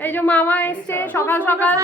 এই যে মামা এসছে সকাল সকাল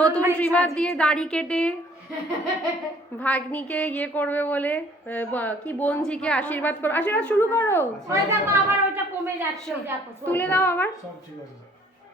নতুন ট্রিমার দিয়ে দাড়ি কেটে ভাগ্নিকে ইয়ে করবে বলে বা- কি বোনঝিকে আশীর্বাদ করো। আশীর্বাদ শুরু করো। ওই আবার ওইটা কমে যাচ্ছে তুলে দাও আবার।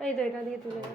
এই তো এটা দিয়ে তুলে দাও।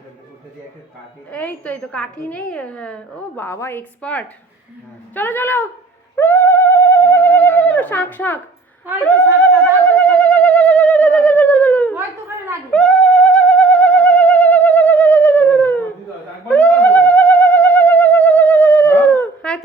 এই তো এই তো কাঠি নেই হ্যাঁ। ও বাবা এক্সপার্ট হ্যাঁ। চলো চলো। শাক শাক।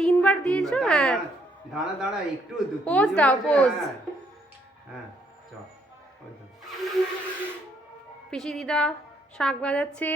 তিনবার দিয়েছ হ্যাঁ দাঁড়া দাঁড়া একটু পোজ দাও, পোজ pose। হ্যাঁ। চল চ পিসি দিদা শাক বাজাচ্ছে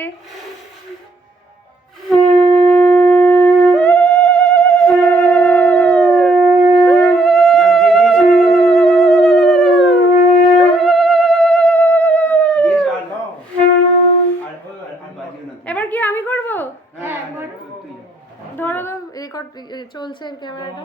রেকর্ড চলছে ক্যামেরাটা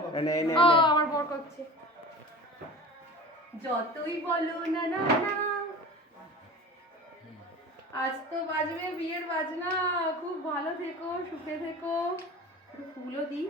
ও আমার বর করছে। যতই বলো না না না। আজ তো বাজবে বিয়ের বাজনা। খুব ভালো থেকো সুখে থেকো। ফুলও দিই।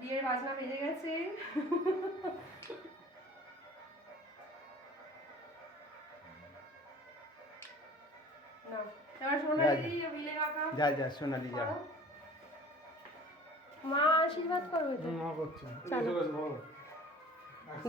বিয়ের বাজনা বেজে গেছে। নাও, এবার সোনালি বিলে কাকা। যা যা সোনালি যা। মা আশীর্বাদ করবে তো মা করছে। চলো।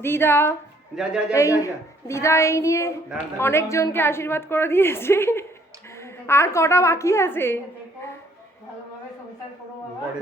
দিদা যা যা যা এই দিদা এই নিয়ে। অনেকজনকে আশীর্বাদ করে দিয়েছে। আর কটা বাকি আছে?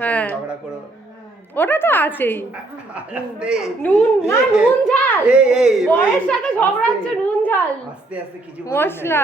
হ্যাঁ। ওটা তো আছেই। নুন না নুন ঝাল। এই, এই, বরের সাথে ঝগড়া হচ্ছে নুন ঝাল। আস্তে আস্তে কিছু মশলা।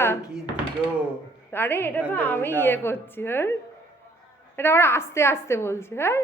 আরে এটা তো আমি ইয়ে করছি হ্যাঁ এটা ওরা আস্তে আস্তে বলছে হ্যাঁ?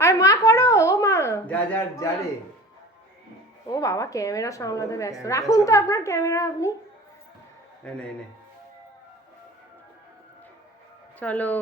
আর মা করো ও মা। যা যা যা রে। ও বাবা ক্যামেরা সামলাতে ব্যস্ত। রাখুন তো আপনার ক্যামেরা আপনি। এনে এনে চলো।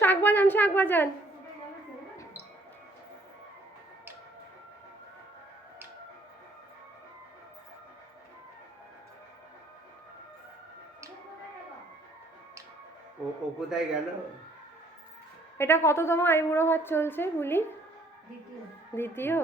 শাক বাজান শাক বাজান। ও ও কোথায় গেল? এটা কততম আইবুড়ো ভাত চলছে বলি? দ্বিতীয়।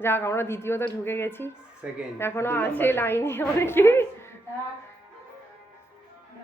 যাক আমরা দ্বিতীয় তো ঢুকে গেছি। এখনও আছে লাইনে অনেকে।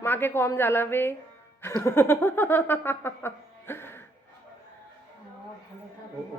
মাকে কম জ্বালাবে।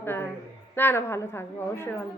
হ্যাঁ। না না ভালো থাকবে অবশ্যই ভালো।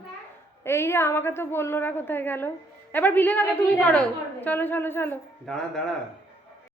এই রে আমাকে তো বলল না কোথায় গেল। এবার বিলে কাকা তুমি করো। চলো চলো চলো। দাঁড়া দাঁড়া।